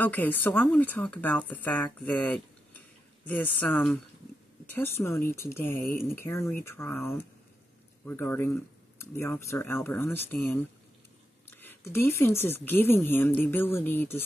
Okay, so I want to talk about the fact that this um, testimony today in the Karen Read trial regarding the officer Albert on the stand, the defense is giving him the ability to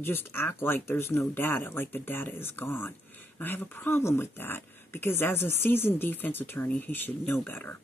just act like there's no data, like the data is gone. And I have a problem with that because as a seasoned defense attorney, he should know better.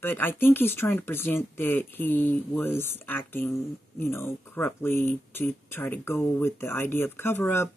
But I think he's trying to present that he was acting, you know, corruptly to try to go with the idea of cover up,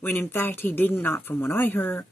when in fact he did not, from what I heard,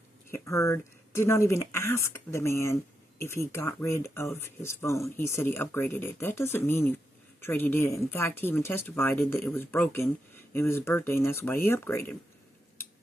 heard, did not even ask the man if he got rid of his phone. He said he upgraded it. That doesn't mean you traded it. In fact, he even testified that it was broken. It was his birthday, and that's why he upgraded.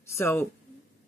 So,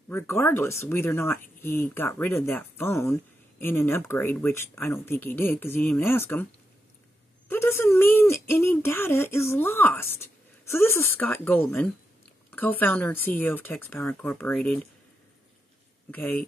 regardless whether or not he got rid of that phone, in an upgrade, which I don't think he did because he didn't even ask him, that doesn't mean any data is lost. So this is Scott Goldman, co-founder and CEO of TextPower Incorporated. Okay,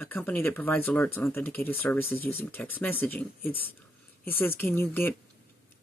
a company that provides alerts and authenticated services using text messaging. It's he says, can you get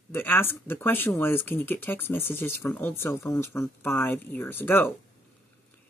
the ask the question was, can you get text messages from old cell phones from five years ago?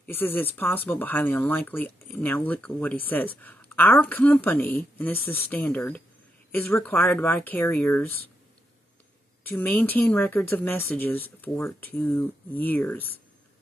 He says it's possible but highly unlikely. Now look what he says. Our company, and this is standard, is required by carriers to maintain records of messages for two years.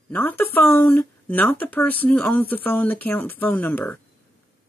Not the phone, not the person who owns the phone, the account, the phone number.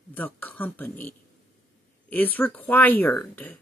The company is required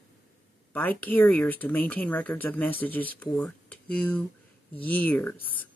by carriers to maintain records of messages for two years.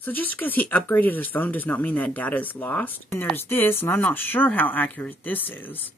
So just because he upgraded his phone does not mean that data is lost. And there's this, and I'm not sure how accurate this is,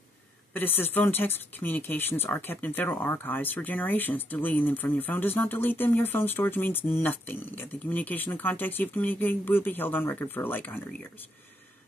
but it says phone text communications are kept in federal archives for generations. Deleting them from your phone does not delete them. Your phone storage means nothing. The communication and context you've communicated will be held on record for like 100 years.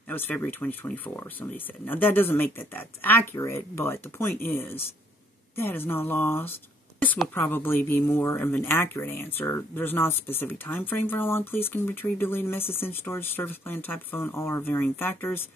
That was February 2024, somebody said. Now, that doesn't make that that's accurate, but the point is, that is not lost. This would probably be more of an accurate answer. There's not a specific time frame for how long police can retrieve deleted messages in storage, service plan, type of phone, all are varying factors.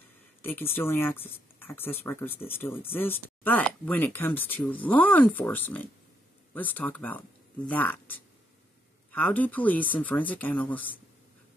They can still only access, access records that still exist. But when it comes to law enforcement, let's talk about that. How do police and forensic analysts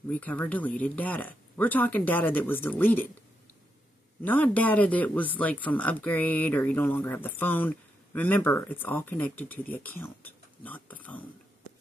recover deleted data? We're talking data that was deleted, not data that was like from upgrade or you no longer have the phone. Remember, it's all connected to the account, not the phone.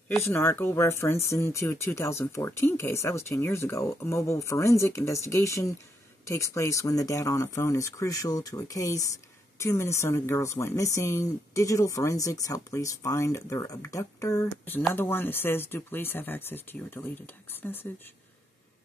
Here's an article reference into a 2014 case. That was 10 years ago. A mobile forensic investigation takes place when the data on a phone is crucial to a case. Two Minnesota girls went missing. Digital forensics help police find their abductor. There's another one that says, do police have access to your deleted text message?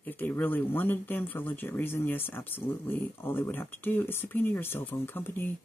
If they really wanted them for legit reason, yes, absolutely. All they would have to do is subpoena your cell phone company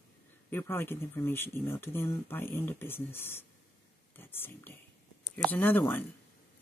You'll probably get the information emailed to them by end of business that same day. Here's another one.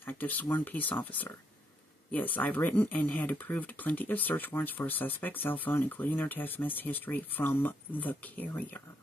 Active sworn peace officer. Yes, I've written and had approved plenty of search warrants for a suspect's cell phone, including their text message history from the carrier.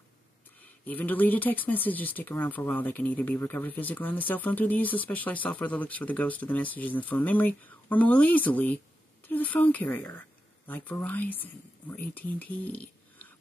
Even deleted text messages stick around for a while. They can either be recovered physically on the cell phone through the use of specialized software that looks for the ghost of the messages in the phone memory, or more easily through the phone carrier, like Verizon or AT&T.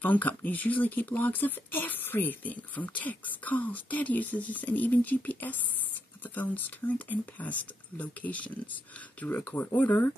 Phone companies usually keep logs of everything from texts, calls, data usages, and even GPS of the phone's current and past locations. Through a court order,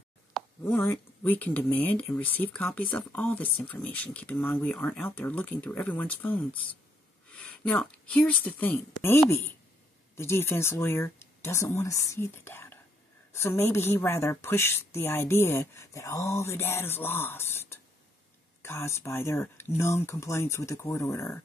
warrant, we can demand and receive copies of all this information. Keep in mind, we aren't out there looking through everyone's phones. Now, here's the thing. Maybe the defense lawyer doesn't want to see the data. So maybe he rather push the idea that all the data's lost caused by their non-compliance with the court order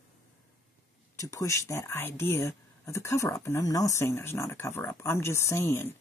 to push that idea of the cover-up. And I'm not saying there's not a cover-up. I'm just saying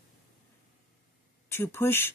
to push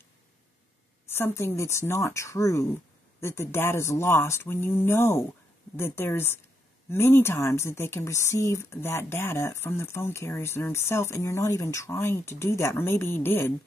something that's not true, that the data's lost, when you know that there's many times that they can receive that data from the phone carriers themselves, and you're not even trying to do that. Or maybe he did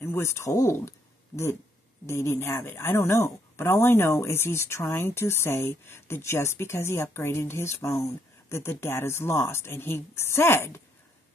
and was told that they didn't have it. I don't know. But all I know is he's trying to say that just because he upgraded his phone, that the data's lost. And he said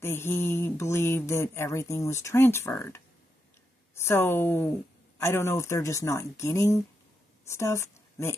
that he believed that everything was transferred. So I don't know if they're just not getting stuff,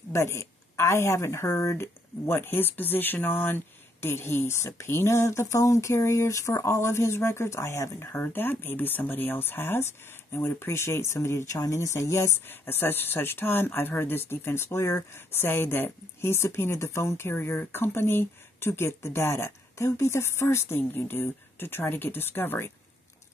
but I haven't heard what his position on Did he subpoena the phone carriers for all of his records? I haven't heard that. Maybe somebody else has and would appreciate somebody to chime in and say, yes, at such and such time, I've heard this defense lawyer say that he subpoenaed the phone carrier company to get the data. That would be the first thing you do to try to get discovery.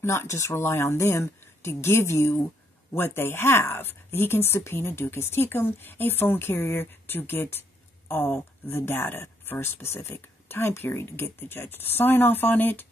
Not just rely on them to give you what they have. He can subpoena Duces Tecum, a phone carrier, to get all the data for a specific time period, get the judge to sign off on it,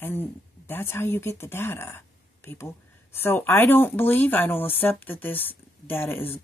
and that's how you get the data, people. So I don't believe, I don't accept that this data is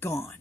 gone.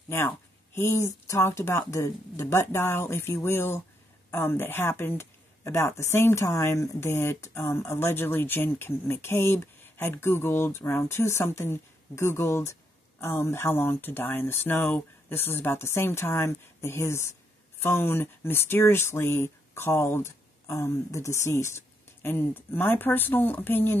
Now, he talked about the, the butt dial, if you will, um, that happened about the same time that um, allegedly Jen McCabe had Googled, around 2 something, Googled um, how long to die in the snow. This was about the same time that his phone mysteriously called um, the deceased. And my personal opinion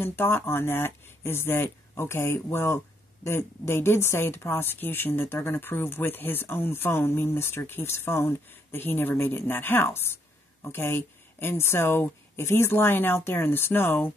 and thought on that is that, okay, well, they did say at the prosecution that they're going to prove with his own phone, mean Mr. Keefe's phone, that he never made it in that house. Okay? And so if he's lying out there in the snow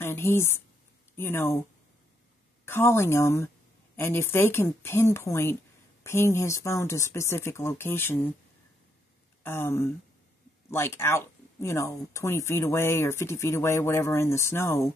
and he's, you know, calling them, and if they can pinpoint, ping his phone to a specific location, um, like out, you know, 20 feet away or 50 feet away whatever in the snow,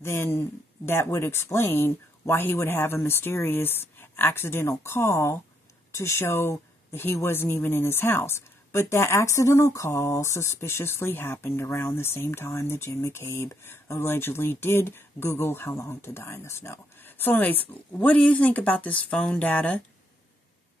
then that would explain why he would have a mysterious accidental call to show that he wasn't even in his house. But that accidental call suspiciously happened around the same time that Jen McCabe allegedly did Google how long to die in the snow. So anyways, what do you think about this phone data?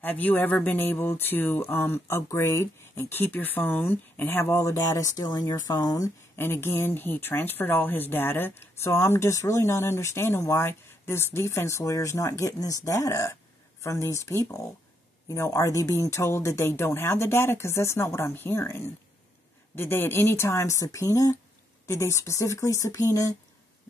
Have you ever been able to um, upgrade and keep your phone and have all the data still in your phone? And again, he transferred all his data. So I'm just really not understanding why this defense lawyer is not getting this data from these people. You know, are they being told that they don't have the data? Because that's not what I'm hearing. Did they at any time subpoena? Did they specifically subpoena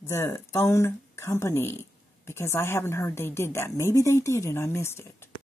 the phone company? Because I haven't heard they did that. Maybe they did and I missed it.